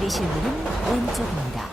내리실 문은 왼쪽입니다.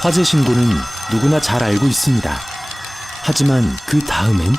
화재 신고는 누구나 잘 알고 있습니다. 하지만 그 다음엔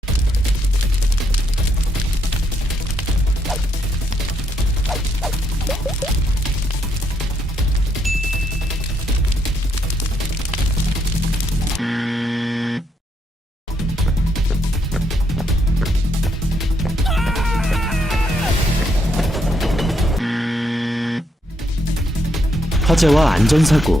화재와 안전사고,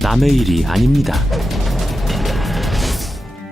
남의 일이 아닙니다.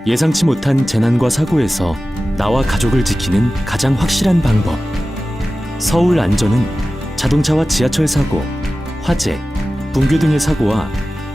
예상치 못한 재난과 사고에서 나와 가족을 지키는 가장 확실한 방법. 서울 안전은 자동차와 지하철 사고, 화재, 붕괴 등의 사고와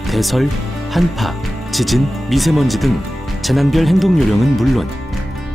대설, 한파, 지진, 미세먼지 등 재난별 행동 요령은 물론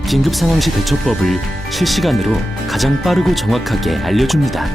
긴급 상황 시 대처법을 실시간으로 가장 빠르고 정확하게 알려줍니다.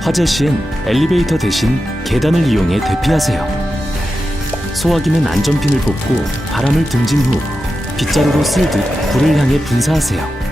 화재 시엔 엘리베이터 대신 계단을 이용해 대피하세요. 소화기는 안전핀을 뽑고 바람을 등진 후 빗자루로 쓸듯 불을 향해 분사하세요.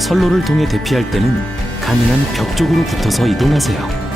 선로를 통해 대피할 때는 가능한 벽 쪽으로 붙어서 이동하세요.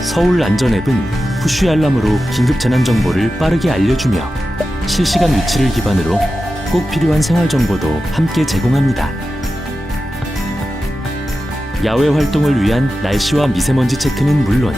서울 안전 앱은 푸쉬 알람으로 긴급 재난 정보를 빠르게 알려주며 실시간 위치를 기반으로 꼭 필요한 생활 정보도 함께 제공합니다. 야외 활동을 위한 날씨와 미세먼지 체크는 물론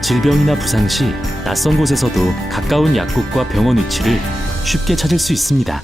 질병이나 부상 시 낯선 곳에서도 가까운 약국과 병원 위치를 쉽게 찾을 수 있습니다.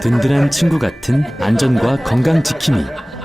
든든한 친구 같은 안전과 건강 지킴이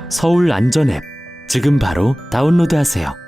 서울 안전 앱 지금 바로 다운로드하세요.